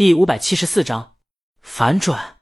第五百七十四章反转。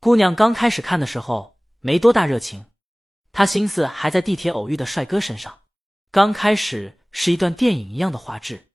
姑娘刚开始看的时候没多大热情，她心思还在地铁偶遇的帅哥身上。刚开始是一段电影一样的画质，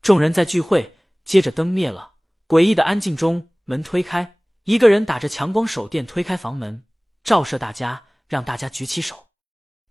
众人在聚会，接着灯灭了，诡异的安静中，门推开，一个人打着强光手电推开房门，照射大家，让大家举起手。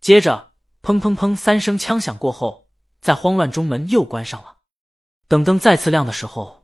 接着砰砰砰三声枪响过后，在慌乱中门又关上了。等灯再次亮的时候。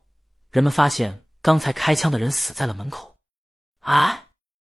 人们发现刚才开枪的人死在了门口。啊！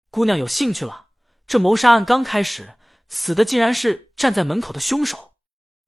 姑娘有兴趣了。这谋杀案刚开始，死的竟然是站在门口的凶手。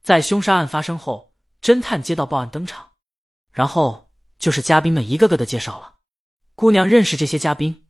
在凶杀案发生后，侦探接到报案登场，然后就是嘉宾们一个个的介绍了。姑娘认识这些嘉宾，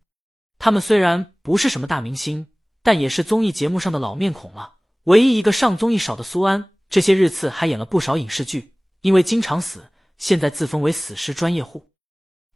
他们虽然不是什么大明星，但也是综艺节目上的老面孔了。唯一一个上综艺少的苏安，这些日次还演了不少影视剧，因为经常死。现在自封为死尸专业户。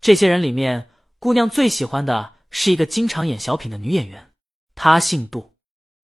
这些人里面，姑娘最喜欢的是一个经常演小品的女演员，她姓杜，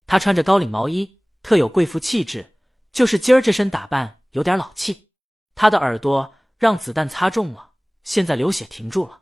她穿着高领毛衣，特有贵妇气质，就是今儿这身打扮有点老气。她的耳朵让子弹擦中了，现在流血停住了。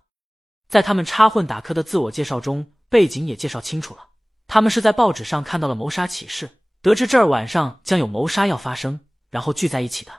在他们插混打磕的自我介绍中，背景也介绍清楚了，他们是在报纸上看到了谋杀启事，得知这儿晚上将有谋杀要发生，然后聚在一起的。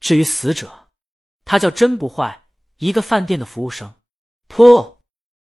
至于死者。他叫真不坏，一个饭店的服务生。噗！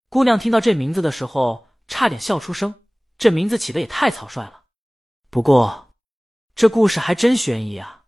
姑娘听到这名字的时候，差点笑出声。这名字起的也太草率了。不过，这故事还真悬疑啊！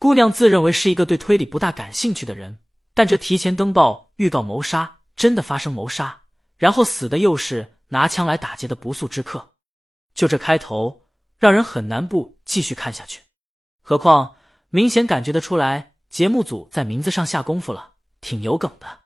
姑娘自认为是一个对推理不大感兴趣的人，但这提前登报预告谋杀，真的发生谋杀，然后死的又是拿枪来打劫的不速之客，就这开头，让人很难不继续看下去。何况，明显感觉得出来。节目组在名字上下功夫了，挺有梗的，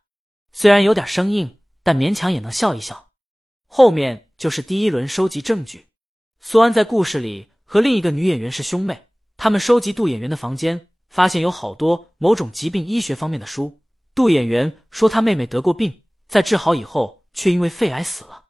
虽然有点生硬，但勉强也能笑一笑。后面就是第一轮收集证据。苏安在故事里和另一个女演员是兄妹，他们收集杜演员的房间，发现有好多某种疾病医学方面的书。杜演员说他妹妹得过病，在治好以后却因为肺癌死了。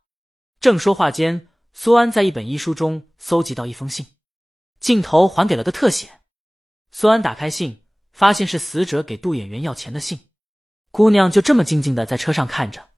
正说话间，苏安在一本医书中搜集到一封信，镜头还给了个特写。苏安打开信。发现是死者给杜演员要钱的信，姑娘就这么静静的在车上看着。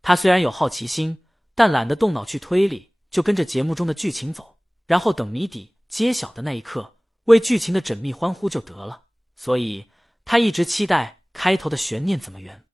她虽然有好奇心，但懒得动脑去推理，就跟着节目中的剧情走，然后等谜底揭晓的那一刻，为剧情的缜密欢呼就得了。所以她一直期待开头的悬念怎么圆。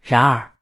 然而，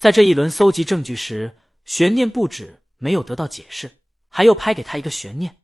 在这一轮搜集证据时，悬念不止没有得到解释，还又拍给他一个悬念：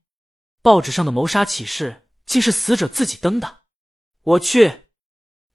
报纸上的谋杀启事竟是死者自己登的。我去，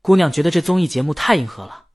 姑娘觉得这综艺节目太硬核了，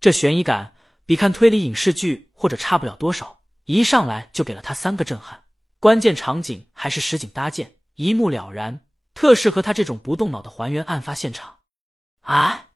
这悬疑感比看推理影视剧或者差不了多少，一上来就给了她三个震撼。关键场景还是实景搭建，一目了然，特适合她这种不动脑的还原案发现场。啊，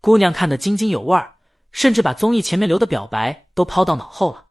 姑娘看得津津有味儿，甚至把综艺前面留的表白都抛到脑后了。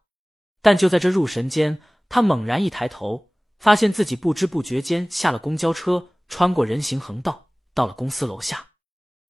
但就在这入神间，她猛然一抬头，发现自己不知不觉间下了公交车，穿过人行横道。到了公司楼下，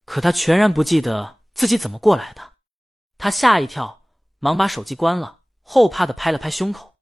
可他全然不记得自己怎么过来的。他吓一跳，忙把手机关了，后怕的拍了拍胸口。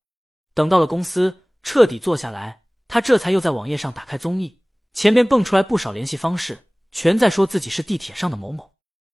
等到了公司，彻底坐下来，他这才又在网页上打开综艺，前面蹦出来不少联系方式，全在说自己是地铁上的某某。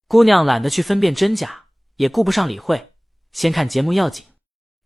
姑娘懒得去分辨真假，也顾不上理会，先看节目要紧。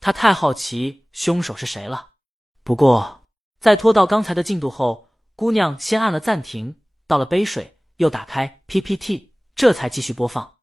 她太好奇凶手是谁了。不过在拖到刚才的进度后，姑娘先按了暂停。倒了杯水，又打开 PPT，这才继续播放。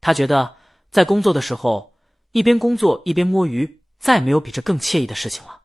他觉得在工作的时候，一边工作一边摸鱼，再没有比这更惬意的事情了。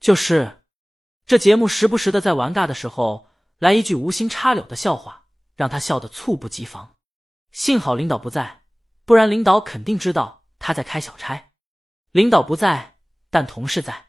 就是这节目时不时的在玩尬的时候来一句无心插柳的笑话，让他笑得猝不及防。幸好领导不在，不然领导肯定知道他在开小差。领导不在，但同事在，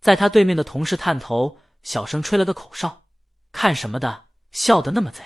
在他对面的同事探头小声吹了个口哨，看什么的。笑得那么贼，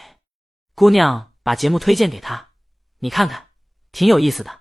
姑娘把节目推荐给他，你看看，挺有意思的。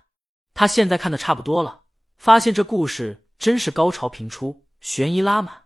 他现在看的差不多了，发现这故事真是高潮频出，悬疑拉满，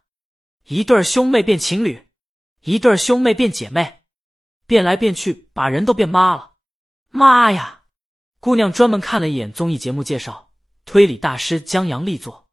一对兄妹变情侣，一对兄妹变姐妹，变来变去，把人都变妈了。妈呀！姑娘专门看了一眼综艺节目介绍，推理大师江阳力作。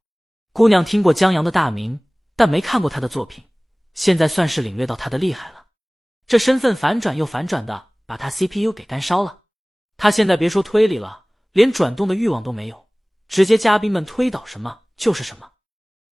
姑娘听过江阳的大名，但没看过他的作品，现在算是领略到他的厉害了。这身份反转又反转的，把他 CPU 给干烧了。他现在别说推理了，连转动的欲望都没有，直接嘉宾们推倒什么就是什么。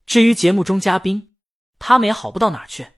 至于节目中嘉宾，他们也好不到哪去。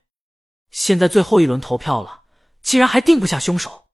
现在最后一轮投票了，竟然还定不下凶手，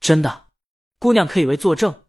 真的，姑娘可以为作证，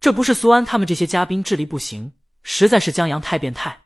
这不是苏安他们这些嘉宾智力不行，实在是江阳太变态。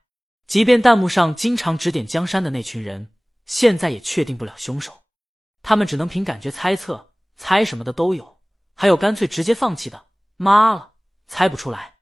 即便弹幕上经常指点江山的那群人，现在也确定不了凶手，他们只能凭感觉猜测，猜什么的都有，还有干脆直接放弃的。妈了，猜不出来，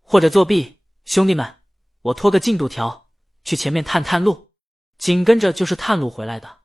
或者作弊。兄弟们，我拖个进度条，去前面探探路，紧跟着就是探路回来的。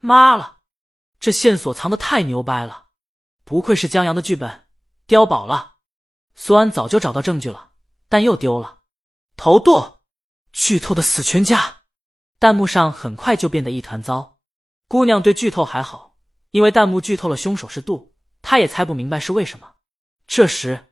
妈了，这线索藏的太牛掰了，不愧是江阳的剧本，碉堡了。苏安早就找到证据了，但又丢了，头剁。剧透的死全家，弹幕上很快就变得一团糟。姑娘对剧透还好，因为弹幕剧透了凶手是杜，她也猜不明白是为什么。这时，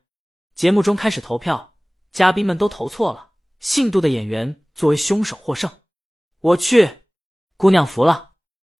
节目中开始投票，嘉宾们都投错了，姓杜的演员作为凶手获胜。我去，姑娘服了，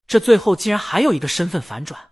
这最后竟然还有一个身份反转，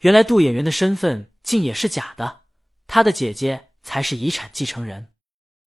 原来杜演员的身份竟也是假的，他的姐姐才是遗产继承人，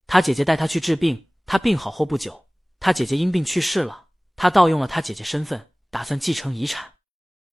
他姐姐带他去治病。他病好后不久，他姐姐因病去世了。他盗用了他姐姐身份，打算继承遗产。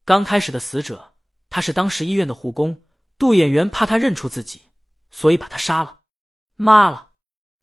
刚开始的死者，他是当时医院的护工。杜演员怕他认出自己，所以把他杀了。妈了！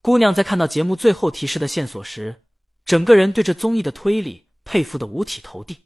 姑娘在看到节目最后提示的线索时，整个人对这综艺的推理佩服的五体投地。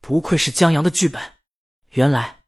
不愧是江阳的剧本。原来，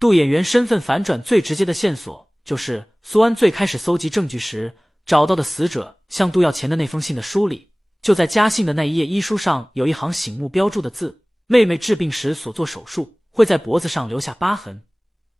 杜演员身份反转最直接的线索，就是苏安最开始搜集证据时。找到的死者向杜要钱的那封信的书里，就在家信的那一页医书上有一行醒目标注的字：“妹妹治病时所做手术会在脖子上留下疤痕。”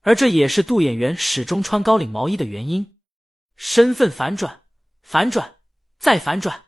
而这也是杜演员始终穿高领毛衣的原因。身份反转，反转，再反转。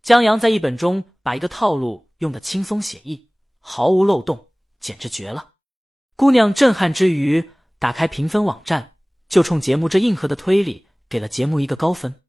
江阳在一本中把一个套路用的轻松写意，毫无漏洞，简直绝了。姑娘震撼之余，打开评分网站，就冲节目这硬核的推理给了节目一个高分。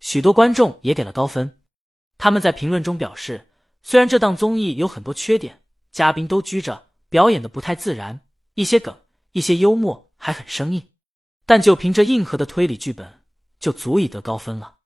许多观众也给了高分，他们在评论中表示，虽然这档综艺有很多缺点，嘉宾都拘着，表演的不太自然，一些梗、一些幽默还很生硬，但就凭这硬核的推理剧本，就足以得高分了。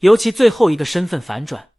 尤其最后一个身份反转，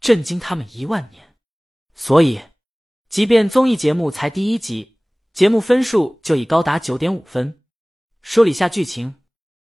震惊他们一万年。所以，即便综艺节目才第一集，节目分数就已高达九点五分。梳理下剧情。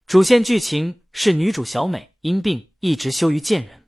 主线剧情是女主小美因病一直羞于见人，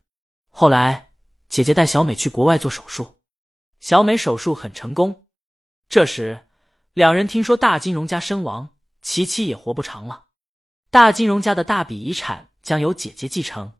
后来姐姐带小美去国外做手术，小美手术很成功。这时两人听说大金融家身亡，琪琪也活不长了，大金融家的大笔遗产将由姐姐继承。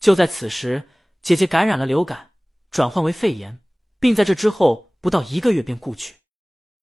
就在此时，姐姐感染了流感，转换为肺炎，并在这之后不到一个月便故去。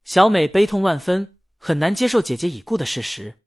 小美悲痛万分，很难接受姐姐已故的事实。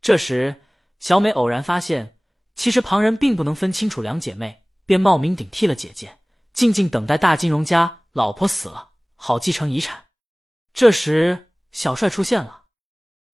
这时。小美偶然发现，其实旁人并不能分清楚两姐妹，便冒名顶替了姐姐，静静等待大金融家老婆死了，好继承遗产。这时，小帅出现了。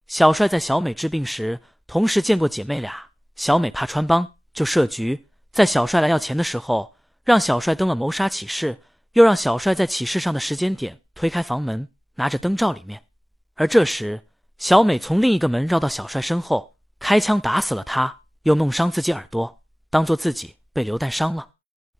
小帅在小美治病时，同时见过姐妹俩。小美怕穿帮，就设局，在小帅来要钱的时候，让小帅登了谋杀启事，又让小帅在启事上的时间点推开房门，拿着灯照里面。而这时，小美从另一个门绕到小帅身后。开枪打死了他，又弄伤自己耳朵，当做自己被流弹伤了。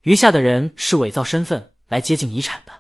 余下的人是伪造身份来接近遗产的，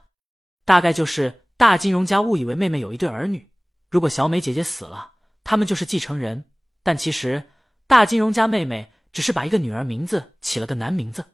大概就是大金融家误以为妹妹有一对儿女，如果小美姐姐死了，他们就是继承人。但其实大金融家妹妹只是把一个女儿名字起了个男名字，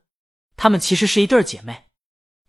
他们其实是一对姐妹。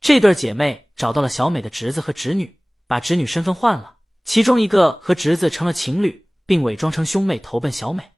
这对姐妹找到了小美的侄子和侄女，把侄女身份换了，其中一个和侄子成了情侣，并伪装成兄妹投奔小美。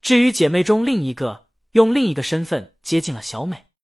至于姐妹中另一个，用另一个身份接近了小美。